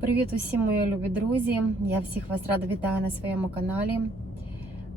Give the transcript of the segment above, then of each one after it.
Привіт усім мої любі друзі! Я всіх вас рада вітаю на своєму каналі.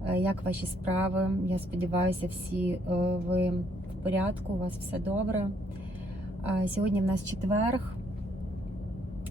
Е, Як ваші справи? Я сподіваюся, всі е, ви в порядку, у вас все добре. Сьогодні в нас четверг.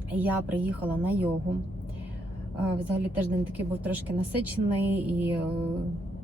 Я приїхала на йогу. Взагалі тиждень такий був трошки насичений, і е,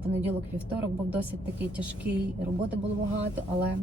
понеділок, вівторок був досить такий тяжкий. Роботи було багато, але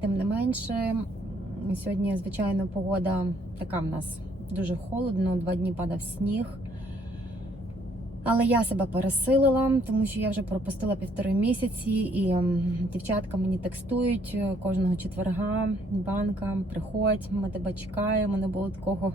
тим не менше, сьогодні, звичайно, погода така в нас дуже холодно, два дні падав сніг. Але я себе пересилила, тому що я вже пропустила півтори місяці, і ем, дівчатка мені текстують е, кожного четверга. Банка, приходь, ми тебе чекаємо. Не було такого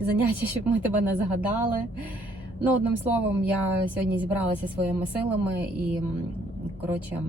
заняття, щоб ми тебе не загадали. Ну, одним словом, я сьогодні зібралася своїми силами і, коротше,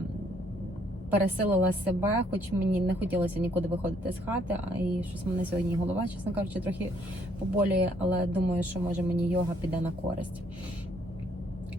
пересилила себе, хоч мені не хотілося нікуди виходити з хати, а і щось мене сьогодні голова, чесно кажучи, трохи поболює, але думаю, що може мені йога піде на користь.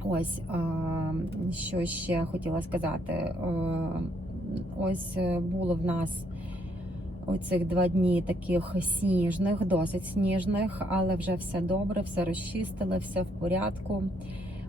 Ось що ще хотіла сказати. Ось е, було в нас оцих два дні таких сніжних, досить сніжних, але вже все добре, все розчистили, все в порядку.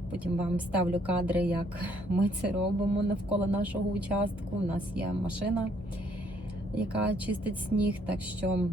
Потім вам ставлю кадри, як ми це робимо навколо нашого участку. У нас є машина, яка чистить сніг, так що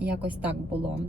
якось так було.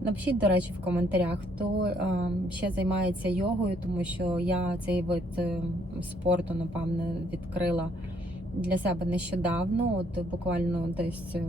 Напишіть, до речі, в коментарях, хто е, ще займається йогою, тому що я цей вид е, спорту, напевно, відкрила для себе нещодавно, от буквально десь е,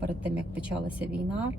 перед тим, як почалася війна.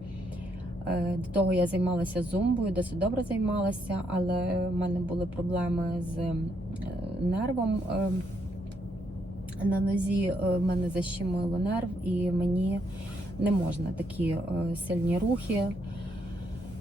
Е, До того я займалася зумбою, досить добре займалася, але в мене були проблеми з е, нервом е, на нозі. В мене защемило нерв, і мені не можна такі сильні рухи.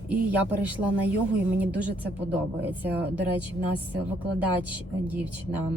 І я перейшла на йогу, і мені дуже це подобається. До речі, в нас викладач дівчина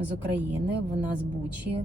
з України, вона з Бучі.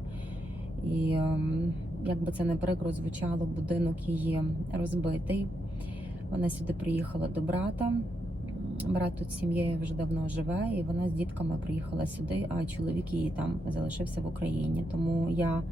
І ем, як би це не прикро звучало, будинок її розбитий. Вона сюди приїхала до брата. Брат тут сім'єю вже давно живе, і вона з дітками приїхала сюди, а чоловік її там залишився в Україні. Тому я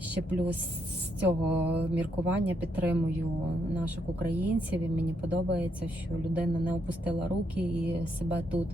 ще плюс з цього міркування підтримую наших українців. І мені подобається, що людина не опустила руки і себе тут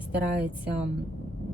старається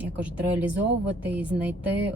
як кажуть, реалізовувати і знайти е,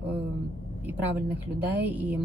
і правильних людей, і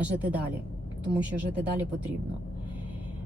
жити далі. Тому що жити далі потрібно.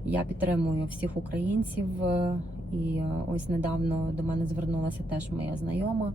Я підтримую всіх українців, е, і е, ось недавно до мене звернулася теж моя знайома,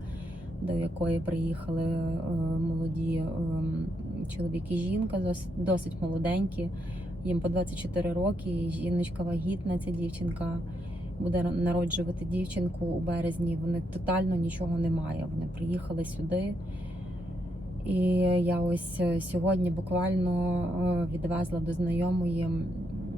до якої приїхали е, молоді чоловік і жінка, дос- досить молоденькі. Їм по 24 роки. Жіночка вагітна, ця дівчинка буде народжувати дівчинку у березні. Вони тотально нічого немає. Вони приїхали сюди. І я ось сьогодні буквально відвезла до знайомої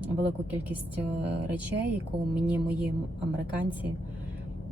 велику кількість е, речей, яку мені мої американці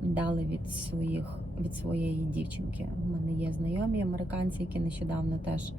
дали від своїх від своєї дівчинки. У мене є знайомі американці, які нещодавно теж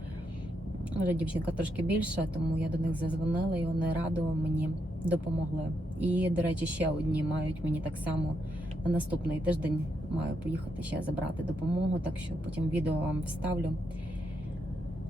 вже дівчинка трошки більша, тому я до них зазвонила і вони радо мені допомогли. І, до речі, ще одні мають мені так само на наступний тиждень маю поїхати ще забрати допомогу, так що потім відео вам вставлю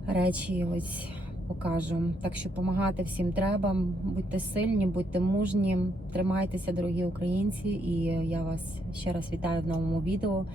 речі. Ось покажу. Так що допомагати всім треба. Будьте сильні, будьте мужні, тримайтеся, дорогі українці, і я вас ще раз вітаю в новому відео.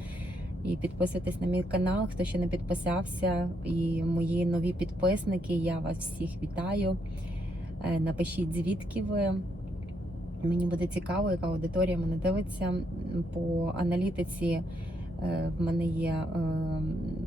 І підписуйтесь на мій канал, хто ще не підписався. І мої нові підписники. Я вас всіх вітаю. Е, Напишіть, звідки ви. Мені буде цікаво, яка аудиторія мене дивиться. По аналітиці е, в мене є е,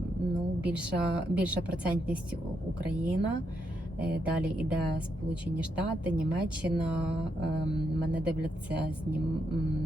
ну, більша, більша процентність Україна. Е, Далі іде Сполучені Штати, Німеччина. Ем, Мене дивляться з, Нім...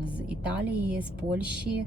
з Італії, з Польщі,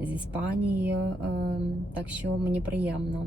з Іспанії. Ем, Так що мені приємно.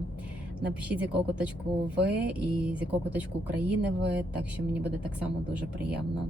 Напишіть, з якого куточку ви і з якого куточку України ви, так що мені буде так само дуже приємно.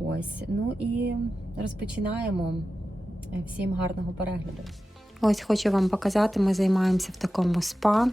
Ось, ну і розпочинаємо. Всім гарного перегляду. Ось хочу вам показати, ми займаємося в такому спа.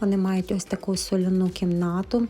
Вони мають ось таку соляну кімнату.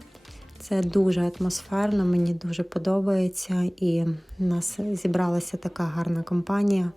Це дуже атмосферно, мені дуже подобається. І в нас зібралася така гарна компанія.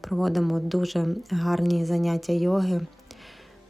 Проводимо дуже гарні заняття йоги.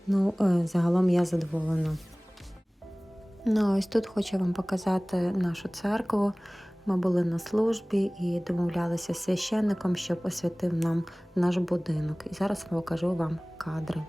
Ну, е, загалом я задоволена. Ну, ось тут хочу вам показати нашу церкву. Ми були на службі і домовлялися з священником, щоб освятив нам наш будинок. І зараз покажу вам кадри.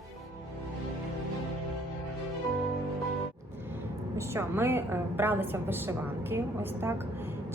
Ну що, ми е, вбралися в вишиванки. Ось так.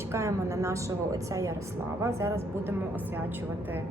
Чекаємо на нашого отця Ярослава. Зараз будемо освячувати е,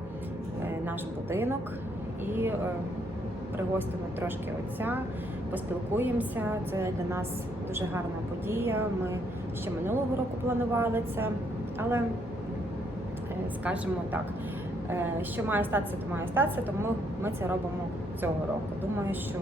наш будинок і е, пригостимо трошки отця, поспілкуємося. Це для нас дуже гарна подія. Ми ще минулого року планували це, але е, скажімо так, е, що має статися, то має статися, тому ми це робимо цього року. Думаю, що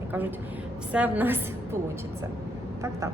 як кажуть, все в нас вийде. Так, так.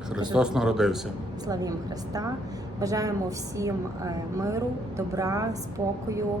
Христос народився. Славімо Христа. Бажаємо всім е, миру, добра, спокою,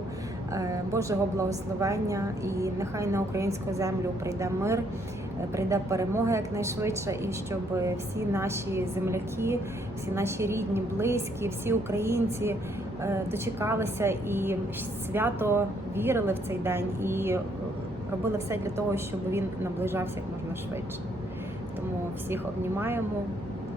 Божого благословення. І нехай на українську землю прийде мир, прийде перемога якнайшвидше, і щоб всі наші земляки, всі наші рідні, близькі, всі українці е, дочекалися і свято вірили в цей день і е, робили все для того, щоб він наближався як можна швидше. Тому всіх обнімаємо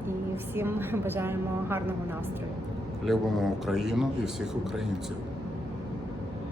і всім бажаємо гарного настрою. Любимо Україну і всіх українців.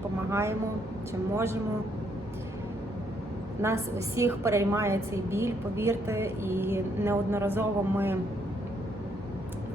Помагаємо, чим можемо. Нас усіх переймає цей біль, повірте, і неодноразово ми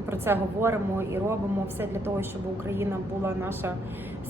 про це говоримо і робимо все для того, щоб Україна була наша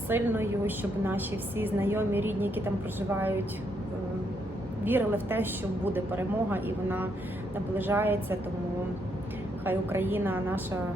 сильною, щоб наші всі знайомі, рідні, які там проживають, е, вірили в те, що буде перемога, і вона наближається. Тому хай Україна наша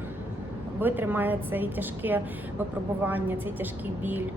витримає це тяжке випробування, цей тяжкий біль.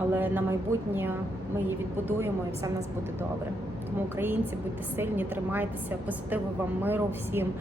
Але на майбутнє ми її відбудуємо і все в нас буде добре. Тому українці, будьте сильні, тримайтеся, позитиву вам миру всім,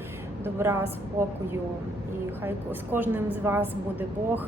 добра, спокою. І хай з кожним з вас буде Бог,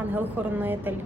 ангел-хоронитель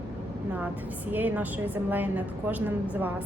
над всією нашою землею, над кожним з вас.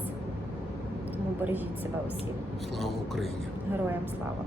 Тому бережіть себе усі. Слава Україні! Героям слава!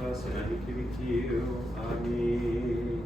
Час на віки віків. Амінь.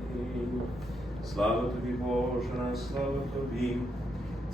Слава тобі, Боже, слава тобі,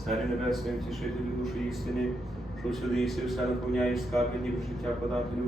Царю Небесний, втішителю душі істини, що сюди і все наповняєш скарби ніби життя подателю,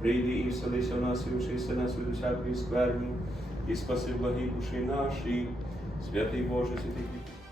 прийди і вселися в нас і вчися нас від усякої скверні, і спаси благі душі наші, святий Боже, святий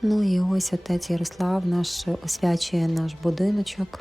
Ну і ось отець Ярослав наш освячує наш будиночок,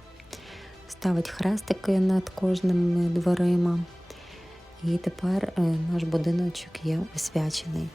ставить хрестики над кожними дверима. І тепер е, наш будиночок є освячений.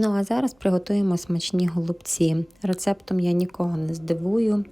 Ну а зараз приготуємо смачні голубці. Рецептом я нікого не здивую.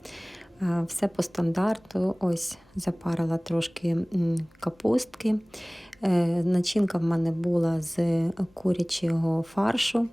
Е, Все по стандарту. Ось запарила трошки капустки. Е, Начинка в мене була з курячого фаршу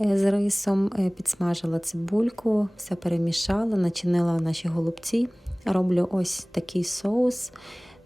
е, з рисом, підсмажила цибульку, все перемішала, начинила наші голубці. Роблю ось такий соус.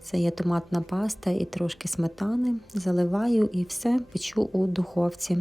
Це є томатна паста і трошки сметани. Заливаю і все печу у духовці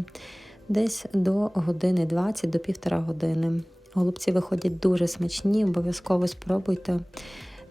десь до години 20 до півтора години. Голубці виходять дуже смачні, обов'язково спробуйте,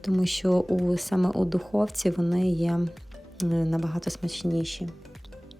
тому що у, саме у духовці вони є е, набагато смачніші.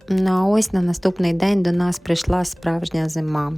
Ну а ось на наступний день до нас прийшла справжня зима.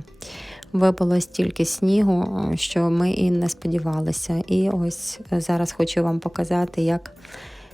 Випало стільки снігу, що ми і не сподівалися. І ось зараз хочу вам показати, як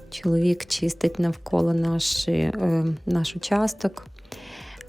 чоловік чистить навколо наш, е, наш участок.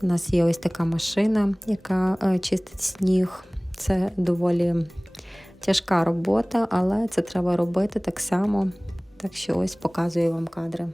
У нас є ось така машина, яка е, чистить сніг. Це доволі тяжка робота, але це треба робити так само. Так що ось показую вам кадри.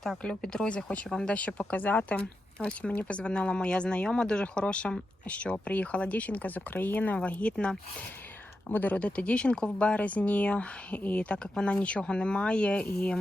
Так, любі друзі, хочу вам дещо показати. Ось мені позвонила моя знайома дуже хороша, що приїхала дівчинка з України, вагітна. Буде родити дівчинку в березні, і так як вона нічого не має, і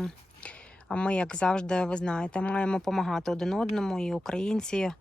ми, як завжди, ви знаєте, маємо допомагати один одному, і українці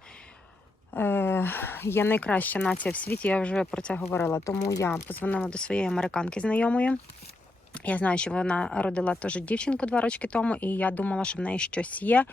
е, є найкраща нація в світі, я вже про це говорила. Тому я позвонила до своєї американки знайомої. Я знаю, що вона родила теж дівчинку два роки тому, і я думала, що в неї щось є.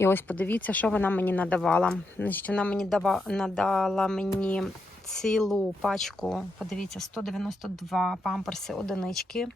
І ось подивіться, що вона мені надавала. Значить, вона мені дава, надала мені цілу пачку, подивіться, 192 памперси одинички.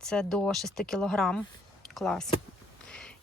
Це до 6 кілограм. клас.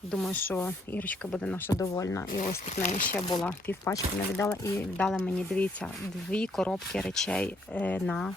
Думаю, що Ірочка буде наша довольна. І ось тут в неї ще була півпачки, вона віддала і віддала мені, дивіться, дві коробки речей е, на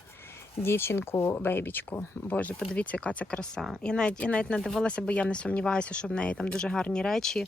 дівчинку бейбічку. Боже, подивіться, яка це краса. Я навіть, я навіть не дивилася, бо я не сумніваюся, що в неї там дуже гарні речі.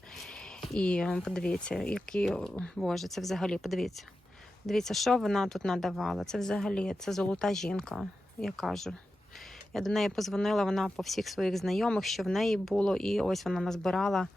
І подивіться, які, боже, це взагалі, подивіться. Дивіться, що вона тут надавала. Це взагалі це золота жінка, я кажу. Я до неї позвонила, вона по всіх своїх знайомих, що в неї було, і ось вона назбирала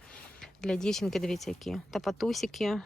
для дівчинки, дивіться, які тапатусики.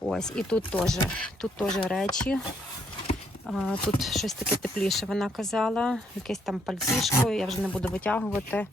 Ось, і тут теж, тут речі. Тут щось таке тепліше, вона казала. Якесь там пальтішко, я вже не буду витягувати.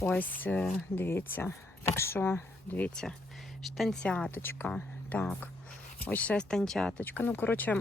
Ось, е, дивіться. Так що, дивіться, штанцяточка. Так, ось ще штанцяточка. Ну, коротше,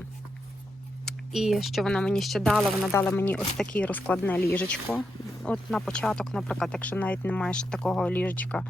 і що вона мені ще дала? Вона дала мені ось таке розкладне ліжечко. От на початок, наприклад, якщо навіть немає такого ліжечка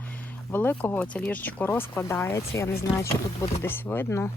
великого, це ліжечко розкладається. Я не знаю, чи тут буде десь видно.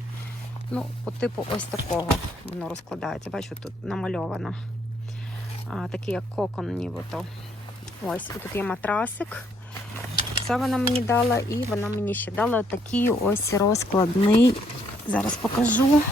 Ну, по типу ось такого воно розкладається. Бачу, тут намальовано. А, такий як кокон, нібито. Ось, і тут є матрасик. Це вона мені дала, і вона мені ще дала такий ось розкладний. Зараз покажу.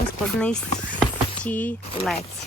Розкладний стілець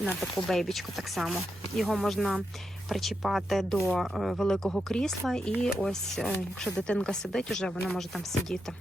на таку бейбічку так само. Його можна причіпати до е, великого крісла, і ось, е, якщо дитинка сидить, уже вона може там сидіти.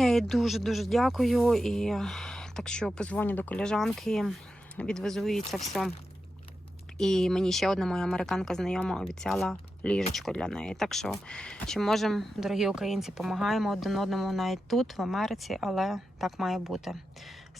Я їй дуже-дуже дякую. І так що позвоню до колежанки, відвезу їй це все. І мені ще одна моя американка знайома обіцяла ліжечко для неї. Так що, чи можемо, дорогі українці, допомагаємо один одному навіть тут, в Америці, але так має бути.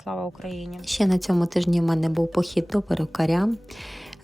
Слава Україні! Ще на цьому тижні в мене був похід до перукаря.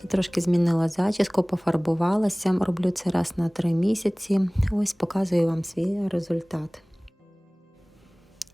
Трошки змінила зачіску, пофарбувалася. Роблю це раз на три місяці. Ось показую вам свій результат.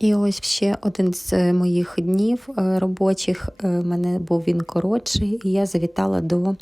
І ось ще один з е, моїх днів е, робочих. е, в мене був він коротший, і я завітала до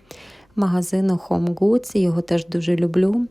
магазину Home Goods. Його теж дуже люблю.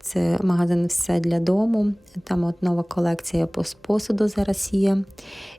Це магазин все для дому. Там от нова колекція по посуду зараз є.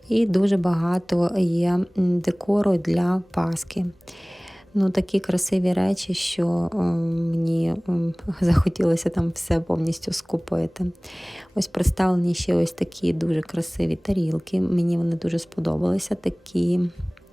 І дуже багато є декору для Паски. Ну, такі красиві речі, що е, мені м, захотілося там все повністю скупити. Ось представлені ще ось такі дуже красиві тарілки. Мені вони дуже сподобалися. Такі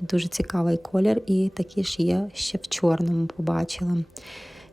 дуже цікавий колір, і такі ж є ще в чорному побачила.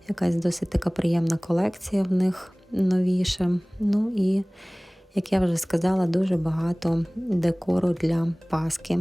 Якась досить така приємна колекція в них новіша. Ну і, як я вже сказала, дуже багато декору для Паски.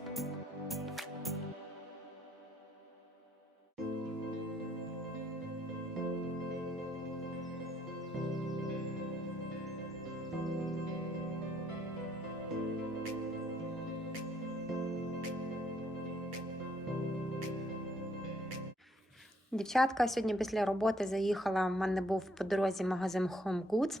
Дівчатка, сьогодні після роботи заїхала. У мене був по дорозі магазин Home Goods.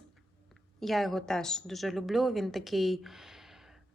Я його теж дуже люблю. Він такий,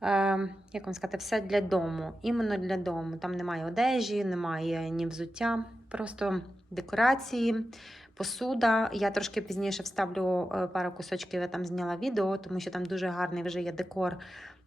е, як вам сказати, все для дому. Іменно для дому. Там немає одежі, немає ні взуття, просто декорації, посуда. Я трошки пізніше вставлю е, пару кусочків, я там зняла відео, тому що там дуже гарний вже є декор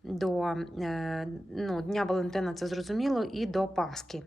до е, ну, Дня Валентина, це зрозуміло, і до Пасхи.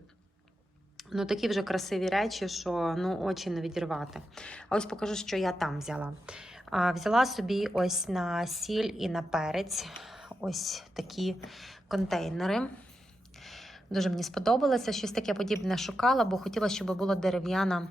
Ну, такі вже красиві речі, що ну, очі не відірвати. А ось покажу, що я там взяла. А, взяла собі ось на сіль і на перець ось такі контейнери. Дуже мені сподобалося. Щось таке подібне шукала, бо хотіла, щоб була дерев'яна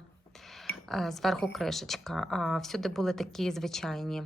е, зверху кришечка. А всюди були такі звичайні.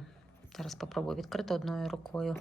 Зараз спробую відкрити одною рукою.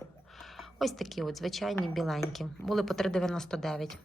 Ось такі от звичайні біленькі. Були по 3,99.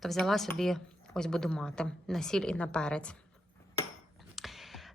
То взяла собі ось буду мати на сіль і на перець.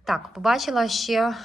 Так, побачила ще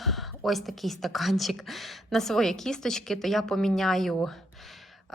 ось такий стаканчик на свої кісточки, то я поміняю,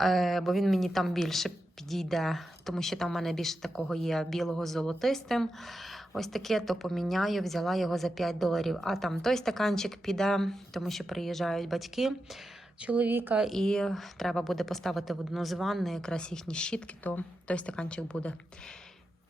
е, бо він мені там більше підійде, тому що там в мене більше такого є білого з золотистим. Ось таке, то поміняю, взяла його за 5 доларів. А там той стаканчик піде, тому що приїжджають батьки чоловіка, і треба буде поставити в одну з ванни якраз їхні щітки, то той стаканчик буде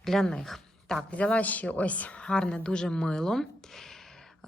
для них. Так, взяла ще ось гарне дуже мило.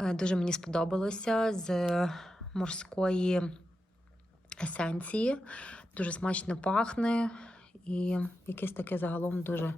Е, Дуже мені сподобалося з морської есенції. Дуже смачно пахне і якесь таке загалом дуже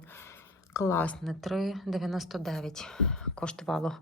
класне. 3,99 коштувало.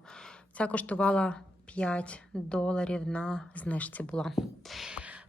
Ця коштувала 5 доларів на знижці була.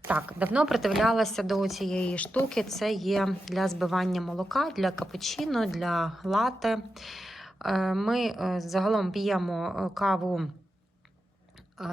Так, давно придивлялася до цієї штуки. Це є для збивання молока, для капучино, для лате. Е, Ми е, загалом п'ємо е, каву е,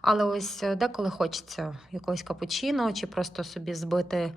але ось деколи хочеться якогось капучино, чи просто собі збити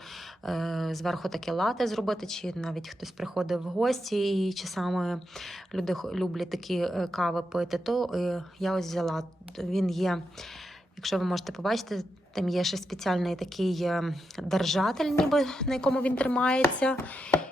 зверху таке лате зробити, чи навіть хтось приходив в гості, і часами люди х- люблять такі кави пити, то я ось взяла. Він є, якщо ви можете побачити, там є ще спеціальний такий е, держатель, ніби на якому він тримається.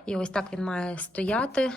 І ось так він має стояти.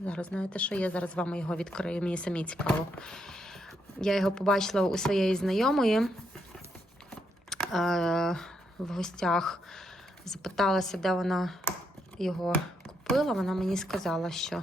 Зараз знаєте, що я зараз з вами його відкрию, мені самі цікаво. Я його побачила у своєї знайомої е, в гостях. Запиталася, де вона його купила. Вона мені сказала, що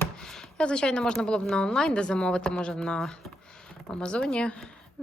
я, звичайно, можна було б на онлайн, де замовити, може, на Амазоні.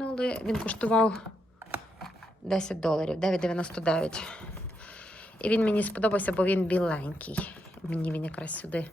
Ну, але він коштував 10 доларів, 9,99. І він мені сподобався, бо він біленький. Мені він якраз сюди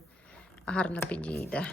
гарно підійде.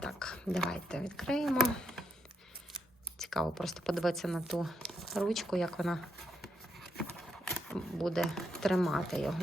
Так, давайте відкриємо. Цікаво просто подивитися на ту ручку, як вона буде тримати його.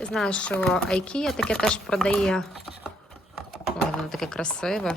Знаю, що IKEA таке теж продає. Воно таке красиве.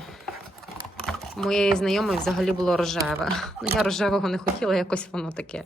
Моєї знайомої взагалі було рожеве. Ну, я рожевого не хотіла, якось воно таке.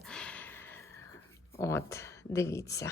От, дивіться.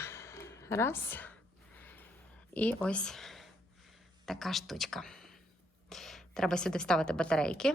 Раз. І ось така штучка. Треба сюди вставити батарейки.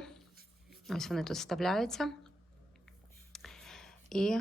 Ось вони тут вставляються. І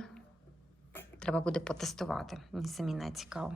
треба буде потестувати. Мені самі не цікаво.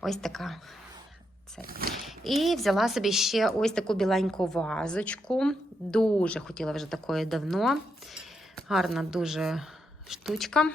Ось така. Це. І взяла собі ще ось таку біленьку вазочку. Дуже хотіла вже такої давно. Гарна дуже штучка.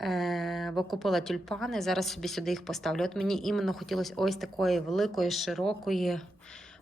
Е, бо купила тюльпани, зараз собі сюди їх поставлю. От мені іменно хотілося ось такої великої, широкої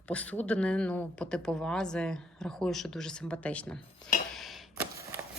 посудини, ну, по типу вази. Рахую, що дуже симпатично.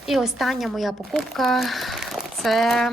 І остання моя покупка це,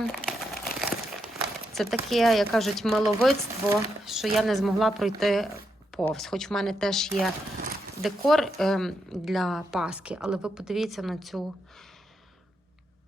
це таке, як кажуть, миловидство, що я не змогла пройти повз. Хоч в мене теж є декор ем, для Паски, але ви подивіться на цю,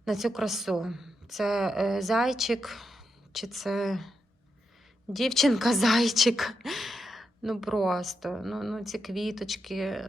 на цю красу. Це е, зайчик, чи це дівчинка-зайчик. Ну просто, ну, ну ці квіточки.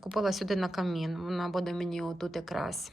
Купила сюди на камін. Вона буде мені отут якраз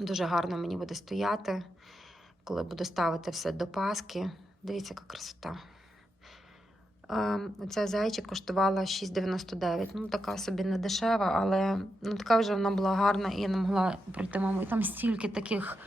дуже гарно мені буде стояти, коли буду ставити все до Паски. Дивіться, яка красота. Оця зайчик коштувала 6,99. Ну, така собі не дешева, але ну, така вже вона була гарна і я не могла пройти, мабуть. Там стільки таких,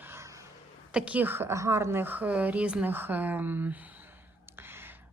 таких гарних е, різних ем,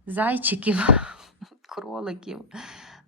зайчиків, кроликів.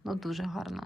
Ну, дуже гарно.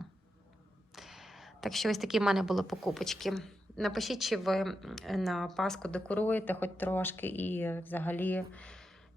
Так що ось такі в мене були покупочки. Напишіть, чи ви на Пасху декоруєте хоч трошки, і взагалі,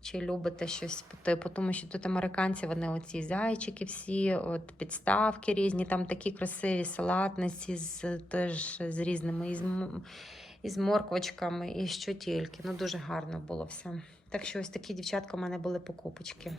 чи любите щось по типу, тому що тут американці, вони оці зайчики всі, от підставки різні, там такі красиві салатниці з теж з різними із, із морквочками, і що тільки. Ну, дуже гарно було все. Так що ось такі дівчатка у мене були покупочки.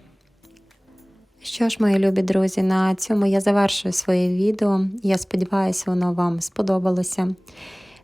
Що ж, мої любі друзі, на цьому я завершую своє відео. Я сподіваюся, воно вам сподобалося.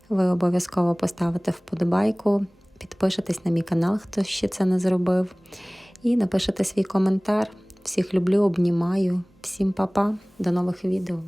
Ви обов'язково поставите вподобайку, підпишитесь на мій канал, хто ще це не зробив, і напишете свій коментар. Всіх люблю, обнімаю. Всім па-па, до нових відео.